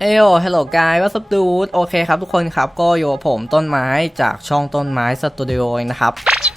เอโอฮัลโหลกายว่าสตูดโอเคครับทุกคนครับก็อยู่กับผมต้นไม้จากช่องต้นไม้สตูดิโอนะครับ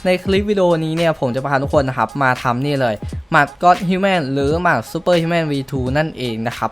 ในคลิปวิดีโอนี้เนี่ยผมจะพาทุกคนนะครับ มาทำนี่เลยหมัดก็ d ฮิวแมนหรือหมัดซูเปอร์ฮิวแมน V2 นั่นเองนะครับ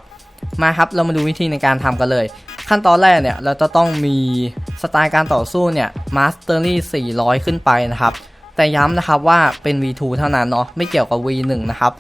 มาครับเรามาดูวิธีในการทำกันเลย ขั้นตอนแรกเนี่ยเราจะต้องมีสไตล์การต่อสู้เนี่ยมาสเตอรี่400 ขึ้นไปนะครับ แต่ย้ำนะครับว่าเป็น V2 เท่านั้นเนาะไม่เกี่ยวกับ V1 นะครับ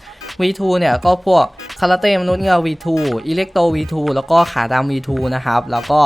V2 เนี่ยก็พวกคาราเต้มนุษย์เงา V2 อิเล็กโต V2 แล้วก็ขาดำ V2 นะครับ แล้วก็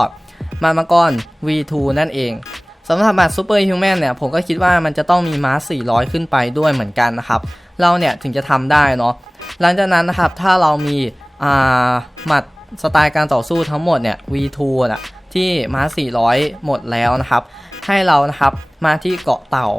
มามังกร V2 นั่นเองสำหรับบัตรซูเปอร์ฮิวแมนเนี่ยผมก็คิดว่ามันจะต้องมีมาส400 ขึ้นไปด้วยเหมือนกันนะครับ เราเนี่ยถึงจะทำได้เนาะหลังจากนั้นนะครับถ้าเรามีอ่าหมัดสไตล์การต่อสู้ทั้งหมดเนี่ย V2 น่ะที่มา400 หมดแล้วนะครับ ให้เรานะครับมาที่เกาะเต่า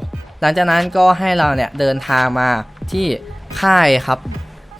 หลังจากนั้นก็ให้เราเนี่ยเดินทางมาที่ ค่ายครับ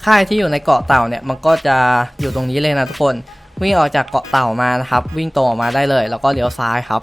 ค่ายที่อยู่ในเกาะเต่าเนี่ยมันก็จะอยู่ตรงนี้เลยนะทุกคน วิ่งออกจากเกาะเต่ามานะครับ วิ่งตรงออกมาได้เลย แล้วก็เลี้ยวซ้ายครับ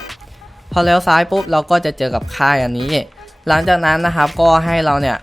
พอเลี้ยวซ้ายปุ๊บเราก็จะเจอกับค่ายอันนี้ หลังจากนั้นนะครับก็ให้เราเนี่ย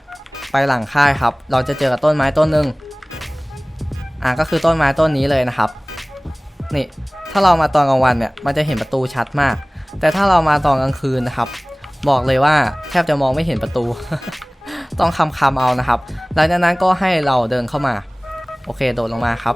ไปหลังค่ายครับ เราจะเจอกับต้นไม้ต้นหนึ่งอ่าก็คือต้นไม้ต้นนี้เลยนะครับ นี่ถ้าเรามาตอนกลางวันเนี่ยมันจะเห็นประตูชัดมาก แต่ถ้าเรามาตอนกลางคืนนะครับ บอกเลยว่าแทบจะมองไม่เห็นประตู ต้องคำคำเอานะครับ หลังจากนั้นก็ให้เราเดินเข้ามา โอเค โดดลงมาครับ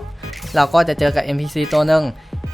เราก็จะเจอกับ NPC ตัวหนึ่ง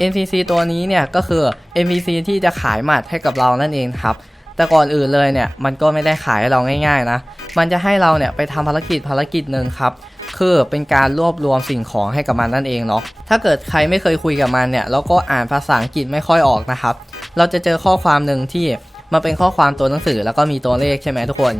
NPC ตัวนี้เนี่ยก็คือ NPC ที่จะขายหมัดให้กับเรานั่นเองครับ แต่ก่อนอื่นเลยเนี่ยมันก็ไม่ได้ขายให้เราง่ายๆนะ มันจะให้เราเนี่ยไปทำภารกิจภารกิจหนึ่งครับ คือเป็นการรวบรวมสิ่งของให้กับมันนั่นเองเนาะ ถ้าเกิดใครไม่เคยคุยกับมันเนี่ยแล้วก็อ่านภาษาอังกฤษไม่ค่อยออกนะครับ เราจะเจอข้อความหนึ่งที่มันเป็นข้อความตัวหนังสือแล้วก็มีตัวเลขใช่ไหมทุกคน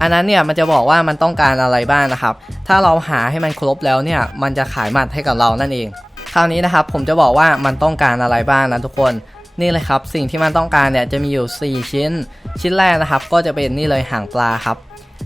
อันนั้นเนี่ยมันจะบอกว่ามันต้องการอะไรบ้างนะครับ ถ้าเราหาให้มันครบแล้วเนี่ยมันจะขายหมัดให้กับเรานั่นเอง คราวนี้นะครับผมจะบอกว่ามันต้องการอะไรบ้างนะทุกคนนี่เลยครับสิ่งที่มันต้องการเนี่ยจะมีอยู่ 4 ชิ้น ชิ้นแรกนะครับ ก็จะเป็นนี่เลยหางปลาครับ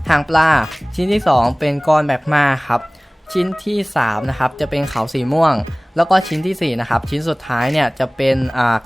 หางปลาชิ้นที่ 2 เป็นก้อนแบกมาครับชิ้นที่3นะครับจะเป็นเขาสีม่วง แล้วก็ชิ้นทีสี่4นะครับชิ้นสุดท้ายเนี่ยจะเป็น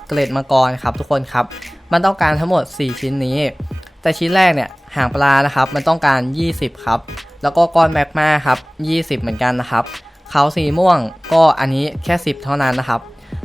เกล็ดมังกรครับทุกคนครับ มันต้องการทั้งหมด 4 ชิ้นนี้ แต่ชิ้นแรกเนี่ย หางปลานะครับมันต้องการ 20 ครับ แล้วก็ก้อนแมกมาครับ 20 เหมือนกันนะครับเขาสีม่วงก็อันนี้แค่ 10 เท่านั้นนะครับ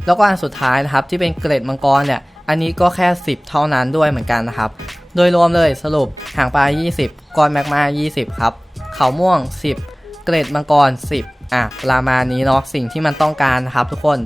แล้วก็อันสุดท้ายนะครับที่เป็นเกล็ดมังกรเนี่ยอันนี้ก็แค่ 10 เท่านั้นด้วยเหมือนกันนะครับ โดยรวมเลยสรุปหางปลา 20 ก้อนแมกมา 20 ครับเขาม่วง 10 เกล็ดมังกร 10อะประมาณนี้เนาะสิ่งที่มันต้องการนะครับ ทุกคน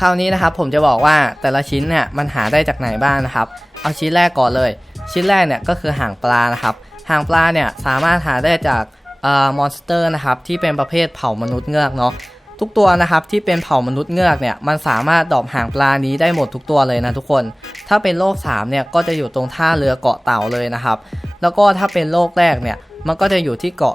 คราวนี้นะครับผมจะบอกว่าแต่ละชิ้นเนี่ยมันหาได้จากไหนบ้างนะครับ เอาชิ้นแรกก่อนเลย ชิ้นแรกเนี่ยก็คือหางปลานะครับ หางปลาเนี่ยสามารถหาได้จากออมอนสเตอร์นะครับที่เป็นประเภทเผ่ามนุษย์เงือกเนาะทุกตัวนะครับที่เป็นเผ่ามนุษย์เงือกเนี่ยมันสามารถดรอปหางปลานี้ได้หมดทุกตัวเลยนะทุกคน ถ้าเป็นโลก3เนี่ยก็จะอยู่ตรงท่าเรือเกาะเต่าเลยนะครับ แล้วก็ถ้าเป็นโลกแรกเนี่ยมันก็จะอยู่ที่เกาะ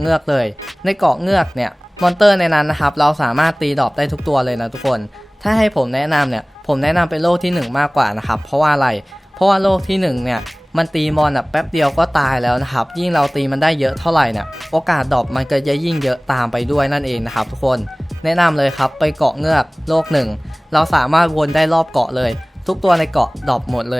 เงือกเลย ในเกาะเงือกเนี่ยมอนเตอร์ในนั้นนะครับเราสามารถตีดรอปได้ทุกตัวเลยนะทุกคน ถ้าให้ผมแนะนำเนี่ยผมแนะนำเป็นโลกที่ 1 มากกว่านะครับเพราะว่าอะไร เพราะว่าโลกที่1เนี่ย มันตีมอนแบบแป๊บเดียวก็ตายแล้วนะครับ ยิ่งเราตีมันได้เยอะเท่าไหร่เนี่ยโอกาสดรอปมันก็จะยิ่งเยอะตามไปด้วยนั่นเองนะครับทุกคนแนะนำเลยครับไปเกาะเงือกโลกหนึ่งเราสามารถวนได้รอบเกาะเลย ทุกตัวในเกาะดรอปหมดเล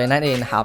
ยนั่นเองนะครับ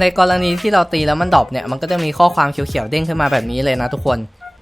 ในกรณีที่เราตีแล้วมันดรอปเนี่ยมันก็จะมีข้อความเขียวๆเด้งขึ้นมาแบบนี้เลยนะทุกคน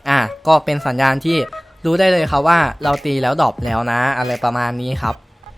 อะก็เป็นสัญญาณที่รู้ได้เลยครับว่าเราตีแล้วดรอปแล้วนะ อะไรประมาณนี้ครับ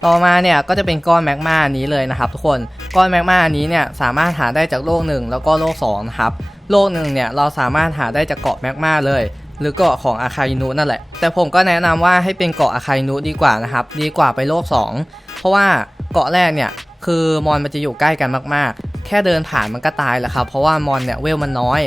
ต่อมาเนี่ยก็จะเป็นก้อนแมกมานี้เลยนะครับ ทุกคนก้อนแมกมานี้เนี่ยสามารถหาได้จากโลกหนึ่งแล้วก็โลก2นะครับโลกหนึ่งเนี่ยเราสามารถหาได้จากเกาะแมกมาเลย หรือเกาะของอาคาอินุนั่นแหละ แต่ผมก็แนะนำว่าให้เป็นเกาะอาคาอินุดีกว่านะครับดีกว่าไปโลก 2 เพราะว่าเกาะแรกเนี่ยคือมอนมันจะอยู่ใกล้กันมากๆ แค่เดินผ่านมันก็ตายแล้วครับเพราะว่ามอนเนี่ยเวลมันน้อย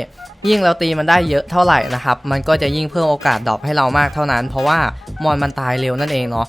ยิ่งเราตีมันได้เยอะเท่าไหร่นะครับมันก็จะยิ่งเพิ่มโอกาสดรอปให้เรามากเท่านั้น เพราะว่ามอนมันตายเร็วนั่นเองเนาะ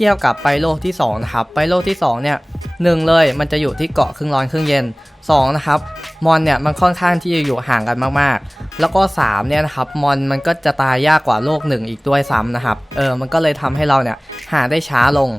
ทียบกับไปโลกที่2นะครับไปโลกที่2เนี่ยหนึ่งเลยมันจะอยู่ที่เกาะครึ่งร้อนครึ่งเย็น2นะครับมอนเนี่ยมันค่อนข้างที่จะอยู่ห่างกันมากๆ แล้วก็3เนี่ยนะครับมอนมันก็จะตายยากกว่าโลก1อีกด้วยซ้ำนะครับเออมันก็เลยทำให้เราเนี่ยหาได้ช้าลง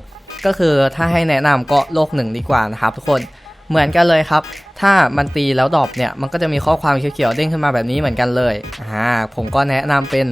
ก็คือถ้าให้แนะนำก็โลก1ดีกว่านะครับทุกคนเหมือนกันเลยครับ ถ้ามันตีแล้วดรอปเนี่ยมันก็จะมีข้อความเขียวๆเด้งขึ้นมาแบบนี้เหมือนกันเลยอ่าผมก็แนะนำเป็น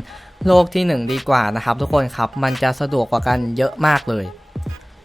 โลกที่ 1 ดีกว่านะครับ ทุกคนครับมันจะสะดวกกว่ากันเยอะมากเลย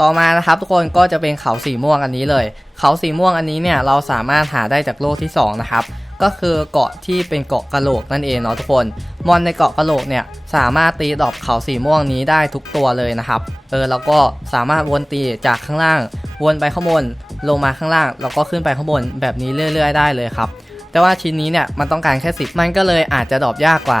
ต่อมานะครับทุกคนก็จะเป็นเขาสีม่วงอันนี้เลย เขาสีม่วงอันนี้เนี่ยเราสามารถหาได้จากโลกที่ 2 นะครับ ก็คือเกาะที่เป็นเกาะกะโหลกนั่นเองเนาะทุกคน มอนในเกาะกะโหลกเนี่ยสามารถตีดอกเขาสีม่วงนี้ได้ทุกตัวเลยนะครับเออแล้วก็สามารถวนตีจากข้างล่าง วนไปข้างบนลงมาข้างล่างแล้วก็ขึ้นไปข้างบนแบบนี้เรื่อย ๆ ได้เลยครับ แต่ว่าชิ้นนี้เนี่ยมันต้องการแค่สิบมันก็เลยอาจจะดรอปยากกว่า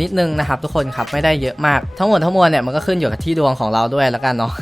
นิดนึงนะครับทุกคนครับไม่ได้เยอะมากทั้งหมดทั้งมวลเนี่ยมันก็ขึ้นอยู่กับที่ดวงของเราด้วยแล้วกันเนาะ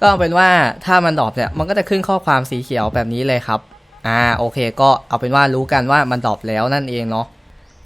ก็เอาเป็นว่าถ้ามันดรอปเนี่ยมันก็จะขึ้นข้อความสีเขียวแบบนี้เลยครับอ่าโอเค ก็เอาเป็นว่ารู้กันว่ามันดรอปแล้วนั่นเองเนาะ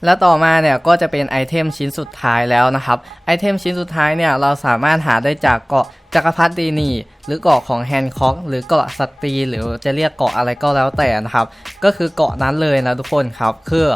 แล้วต่อมาเนี่ยก็จะเป็นไอเทมชิ้นสุดท้ายแล้วนะครับไอเทมชิ้นสุดท้ายเนี่ยเราสามารถหาได้จากเกาะจักรพรรดินีหรือเกาะของแฮนค็อกหรือเกาะสตีหรือจะเรียกเกาะอะไรก็แล้วแต่นะครับ ก็คือเกาะนั้นเลยนะทุกคนครับ คือ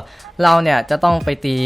เราเนี่ยจะต้องไปตี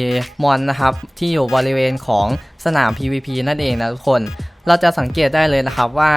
มอนนะครับที่อยู่บริเวณของสนาม PVP นั่นเองนะทุกคน เราจะสังเกตได้เลยนะครับว่า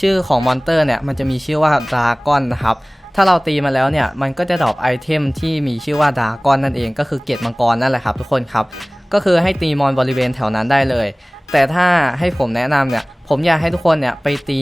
ชื่อของมอนเตอร์เนี่ยมันจะมีชื่อว่าดราก้อนนะครับ ถ้าเราตีมาแล้วเนี่ย มันก็จะดรอปไอเทมที่มีชื่อว่าดากอนนั่นเอง ก็คือเกตมังกรนั่นแหละครับทุกคนครับ ก็คือให้ตีมอนบริเวณแถวนั้นได้เลย แต่ถ้าให้ผมแนะนำเนี่ย ผมอยากให้ทุกคนเนี่ยไปตี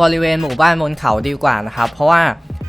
บริเวณหมู่บ้านบนเขาดีกว่านะครับ เพราะว่า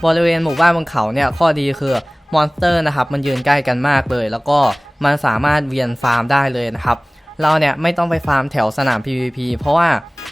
บริเวณหมู่บ้านบนเขาเนี่ยข้อดีคือมอนสเตอร์นะครับมันยืนใกล้กันมากเลย แล้วก็มันสามารถเวียนฟาร์มได้เลยนะครับ เราเนี่ยไม่ต้องไปฟาร์มแถวสนาม PVP เพราะว่า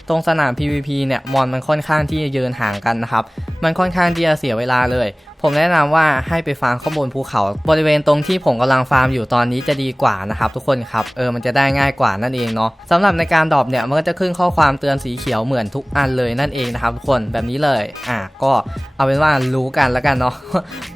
ตรงสนาม PVP เนี่ยมอนมันค่อนข้างที่จะยืนห่างกันนะครับ มันค่อนข้างที่จะเสียเวลาเลย ผมแนะนำว่าให้ไปฟาร์มข้างบนภูเขาบริเวณตรงที่ผมกำลังฟาร์มอยู่ตอนนี้จะดีกว่านะครับทุกคนครับเออมันจะได้ง่ายกว่านั่นเองเนาะสำหรับในการดรอปเนี่ยมันก็จะขึ้นข้อความเตือนสีเขียวเหมือนทุกอันเลยนั่นเองนะครับทุกคนแบบนี้เลยอะก็เอาเป็นว่ารู้กันแล้วกันเนาะ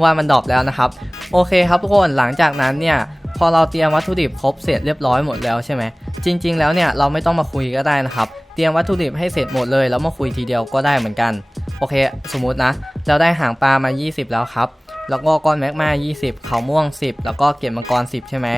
ว่ามันดรอปแล้วนะครับโอเคครับทุกคนหลังจากนั้นเนี่ย พอเราเตรียมวัตถุดิบครบเสร็จเรียบร้อยหมดแล้วใช่ไหมจริง ๆ แล้วเนี่ยเราไม่ต้องมาคุยก็ได้นะครับ เตรียมวัตถุดิบให้เสร็จหมดเลยแล้วมาคุยทีเดียวก็ได้เหมือนกัน โอเค สมมุตินะ เราได้หางปลามา 20 แล้วครับ แล้วก็ก้อนแมกมา 20 เขาม่วง 10 แล้วก็เก็บมังกร 10 ใช่ไหม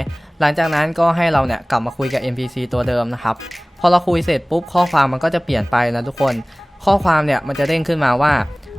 หลังจากนั้นก็ให้เราเนี่ยกลับมาคุยกับ NPC ตัวเดิมนะครับพอเราคุยเสร็จปุ๊บข้อความมันก็จะเปลี่ยนไปนะทุกคน ข้อความเนี่ยมันจะเด้งขึ้นมาว่า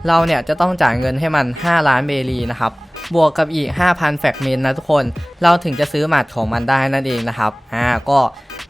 เราเนี่ยจะต้องจ่ายเงินให้มัน 5 ล้านเบรีนะครับ บวกกับอีก 5,000 แฟกเมนต์นะทุกคน เราถึงจะซื้อหมัดของมันได้นั่นเองนะครับ อ่า ก็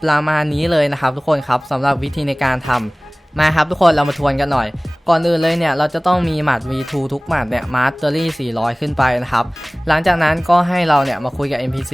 ประมาณนี้เลยนะครับทุกคนครับสำหรับวิธีในการทำมาครับทุกคนเรามาทวนกันหน่อย ก่อนอื่นเลยเนี่ยเราจะต้องมีหมัด V2 ทุกหมัดเนี่ยมาสเตอรี่ 400 ขึ้นไปนะครับ หลังจากนั้นก็ให้เราเนี่ยมาคุยกับ NPC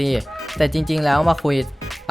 แต่จริง ๆ แล้วมาคุย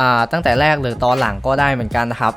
อ่าตั้งแต่แรกหรือตอนหลังก็ได้เหมือนกันนะครับ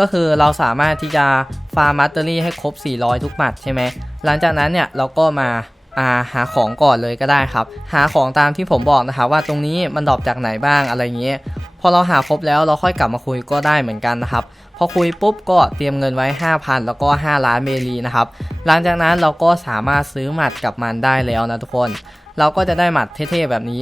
ก็คือเราสามารถที่จะฟาร์มมัตเตอรี่ให้ครบ 400 ทุกหมัดใช่ไหมหลังจากนั้นเนี่ยเราก็มา อ่าหาของก่อนเลยก็ได้ครับ หาของตามที่ผมบอกนะครับว่าตรงนี้มันดรอปจากไหนบ้างอะไรเงี้ยพอเราหาครบแล้วเราค่อยกลับมาคุยก็ได้เหมือนกันนะครับ พอคุยปุ๊บก็เตรียมเงินไว้ 5,000 แล้วก็ 5 ล้านเมลีนะครับ หลังจากนั้นเราก็สามารถซื้อหมัดกับมันได้แล้วนะทุกคน เราก็จะได้หมัดเท่ๆแบบนี้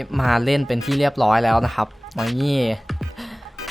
มาเล่นเป็นที่เรียบร้อยแล้วนะครับนี่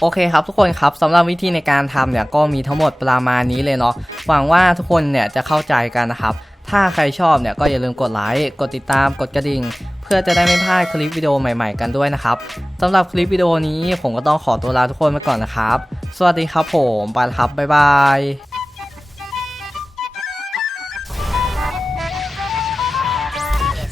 โอเคครับทุกคนครับสำหรับวิธีในการทำเนี่ยก็มีทั้งหมดประมาณนี้เลยเนาะหวังว่าทุกคนเนี่ยจะเข้าใจกันนะครับ ถ้าใครชอบเนี่ยก็อย่าลืมกดไลค์กดติดตามกดกระดิ่ง เพื่อจะได้ไม่พลาดคลิปวิดีโอใหม่ๆกันด้วยนะครับสำหรับคลิปวิดีโอนี้ผมก็ต้องขอตัวลาทุกคนไปก่อนนะครับ สวัสดีครับผมไปแล้วครับบ๊ายบาย